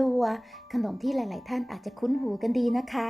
ลัว ขนมที่หลาย ๆ ท่านอาจจะคุ้นหูกันดีนะคะ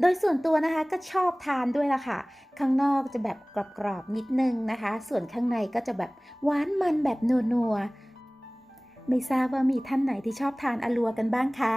โดยส่วนตัวนะคะก็ชอบทานด้วยล่ะค่ะ ข้างนอกจะแบบกรอบ ๆ นิดนึงนะคะ ส่วนข้างในก็จะแบบหวานมันแบบนัวๆไม่ทราบว่ามีท่านไหนที่ชอบทานอลัวกันบ้างคะ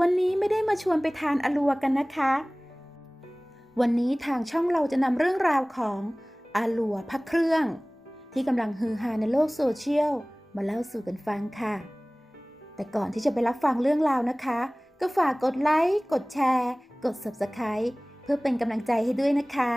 วันนี้ไม่ได้มาชวนไปทานอลัวกันนะคะ วันนี้ทางช่องเราจะนำเรื่องราวของอาลัวพักเครื่อง ที่กำลังฮือฮาในโลกโซเชียลมาเล่าสู่กันฟังค่ะ แต่ก่อนที่จะไปรับฟังเรื่องราวนะคะ ก็ฝากกดไลค์กดแชร์ กด Subscribe เพื่อเป็นกำลังใจให้ด้วยนะคะ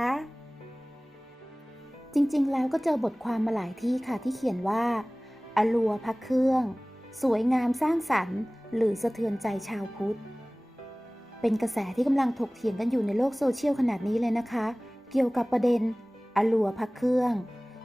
จริงๆ แล้วก็เจอบทความมาหลายที่ค่ะที่เขียนว่าอลัวพักเครื่อง สวยงามสร้างสรรค์ หรือสะเทือนใจชาวพุทธ เป็นกระแสที่กำลังถกเถียงกันอยู่ในโลกโซเชียลขนาดนี้เลยนะคะ เกี่ยวกับประเด็นอลัวพักเครื่อง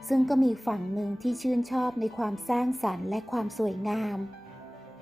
ซึ่งก็มีฝั่งหนึ่งที่ชื่นชอบในความสร้างสรรค์และความสวยงาม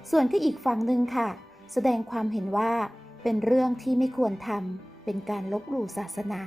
ส่วนก็อีกฝั่งหนึ่งค่ะ แสดงความเห็นว่าเป็นเรื่องที่ไม่ควรทำเป็นการลบหลู่ศาสนา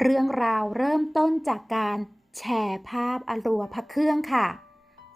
เรื่องราวเริ่มต้นจากการแชร์ภาพอลัวพักเครื่องค่ะ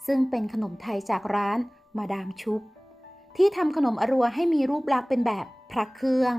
ซึ่งเป็นขนมไทยจากร้านมาดามชุบ ที่ทำขนมอรัวให้มีรูปลักษณ์เป็นแบบพระเครื่อง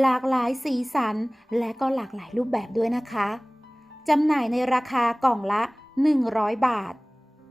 หลากหลายสีสัน และก็หลากหลายรูปแบบด้วยนะคะจำหน่ายในราคากล่องละ 100 บาท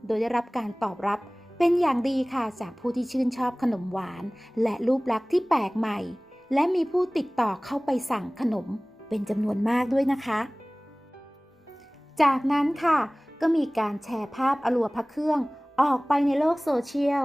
โดยได้รับการตอบรับ เป็นอย่างดีค่ะจากผู้ที่ชื่นชอบขนมหวาน และรูปลักษณ์ที่แปลกใหม่ และมีผู้ติดต่อเข้าไปสั่งขนมเป็นจำนวนมากด้วยนะคะ จากนั้นค่ะ ก็มีการแชร์ภาพอลัวพระเครื่องออกไปในโลกโซเชียล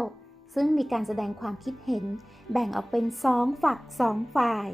ซึ่งมีการแสดงความคิดเห็น แบ่งออกเป็นสองฝักสองฝ่าย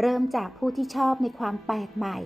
เริ่มจากผู้ที่ชอบในความแปลกใหม่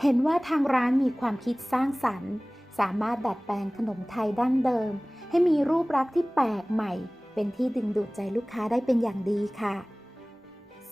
เห็นว่าทางร้านมีความคิดสร้างสรรค์ สามารถดัดแปลงขนมไทยดั้งเดิม ให้มีรูปลักษณ์ที่แปลกใหม่ เป็นที่ดึงดูดใจลูกค้าได้เป็นอย่างดีค่ะ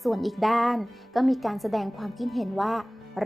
ส่วนอีกด้านก็มีการแสดงความคิดเห็นว่า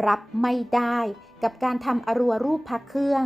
รับไม่ได้กับการทำอรัวรูปพักเครื่อง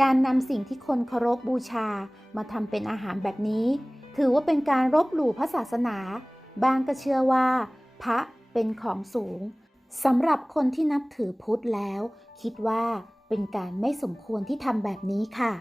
การนำสิ่งที่คนเคารพบูชามาทำเป็นอาหารแบบนี้ ถือว่าเป็นการรบหลู่พระศาสนา บางก็เชื่อว่า พระเป็นของสูงสำหรับคนที่นับถือพุทธแล้ว คิดว่าเป็นการไม่สมควรที่ทำแบบนี้ค่ะ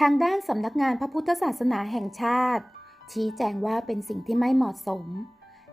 ทางด้านสำนักงานพระพุทธศาสนาแห่งชาติ ชี้แจงว่าเป็นสิ่งที่ไม่เหมาะสม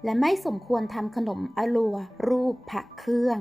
และไม่สมควรทำขนมอลัว รูปพระเครื่อง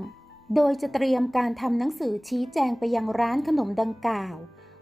โดยจะเตรียมการทำหนังสือชี้แจงไปยังร้านขนมดังกล่าว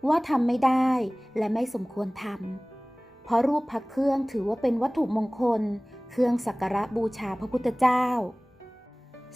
ว่าทำไม่ได้และไม่สมควรทำเพราะรูปพระเครื่องถือว่าเป็นวัตถุมงคล เครื่องสักการะบูชาพระพุทธเจ้า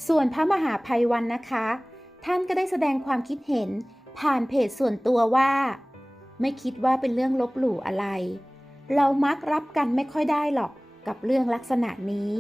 ส่วนพระมหาภัยวันนะคะ ท่านก็ได้แสดงความคิดเห็นผ่านเพจส่วนตัวว่า ไม่คิดว่าเป็นเรื่องลบหลู่อะไร เรามักรับกันไม่ค่อยได้หรอกกับเรื่องลักษณะนี้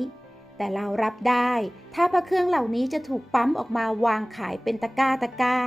แต่เรารับได้ ถ้าพระเครื่องเหล่านี้จะถูกปั๊มออกมาวางขายเป็นตะกร้าตะกร้า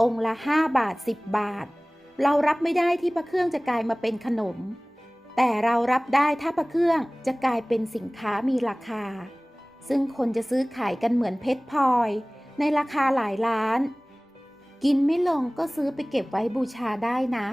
องค์ละ 5 บาท 10 บาท เรารับไม่ได้ที่พระเครื่องจะกลายมาเป็นขนม แต่เรารับได้ถ้าพระเครื่องจะกลายเป็นสินค้ามีราคา ซึ่งคนจะซื้อขายกันเหมือนเพชรพลอย ในราคาหลายล้าน กินไม่ลงก็ซื้อไปเก็บไว้บูชาได้นะ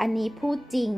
อันนี้พูดจริง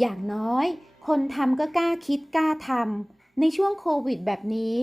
อย่างน้อย คนทำก็กล้าคิดกล้าทำในช่วงโควิดแบบนี้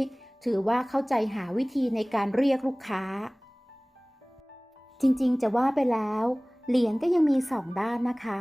ถือว่าเข้าใจหาวิธีในการเรียกลูกค้า จริงๆจะว่าไปแล้ว เหรียญก็ยังมีสองด้านนะคะ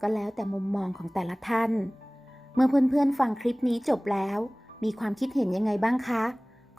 ก็แล้วแต่มุมมองของแต่ละท่าน เมื่อเพื่อนๆฟังคลิปนี้จบแล้ว มีความคิดเห็นยังไงบ้างคะ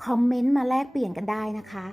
คอมเมนต์มาแลกเปลี่ยนกันได้นะคะ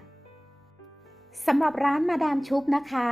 สำหรับร้านมาดามชุบนะคะ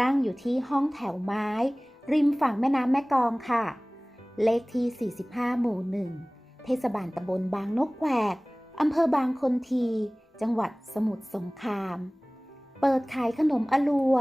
ตั้งอยู่ที่ห้องแถวไม้ ริมฝั่งแม่น้ำแม่กองค่ะ เลขที่ 45 หมู่ 1 เทศบาลตำบลบางนกแควกอำเภอบางคนที จังหวัดสมุทรสงคราม เปิดขายขนมอลัว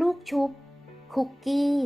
ลูกชุบ คุกกี้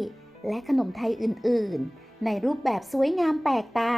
และขนมไทยอื่น ๆ ในรูปแบบสวยงามแปลกตา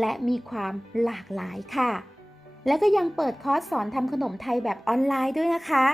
และมีความหลากหลายค่ะ และก็ยังเปิดคอร์สสอนทำขนมไทยแบบออนไลน์ด้วยนะคะ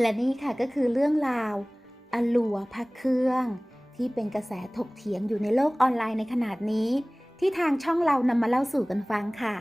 และนี่ค่ะก็คือเรื่องราวอลัวพักเครื่อง ที่เป็นกระแสถกเถียงอยู่ในโลกออนไลน์ในขนาดนี้ ที่ทางช่องเรานำมาเล่าสู่กันฟังค่ะ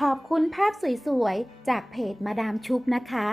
ขอบคุณภาพสวยๆ จากเพจมาดามชุบนะคะ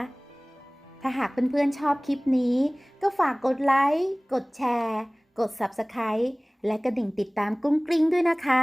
ถ้าหากเพื่อนๆชอบคลิปนี้ ก็ฝากกดไลค์ กดแชร์ กด Subscribe และกระดิ่งติดตามกุ้งกริ้งด้วยนะคะ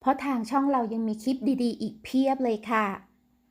เพราะทางช่องเรายังมีคลิปดีๆ อีกเพียบเลยค่ะ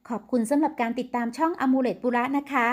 ขอบคุณสำหรับการติดตามช่องอมูเลตบุระนะคะ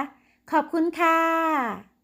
ขอบคุณค่ะ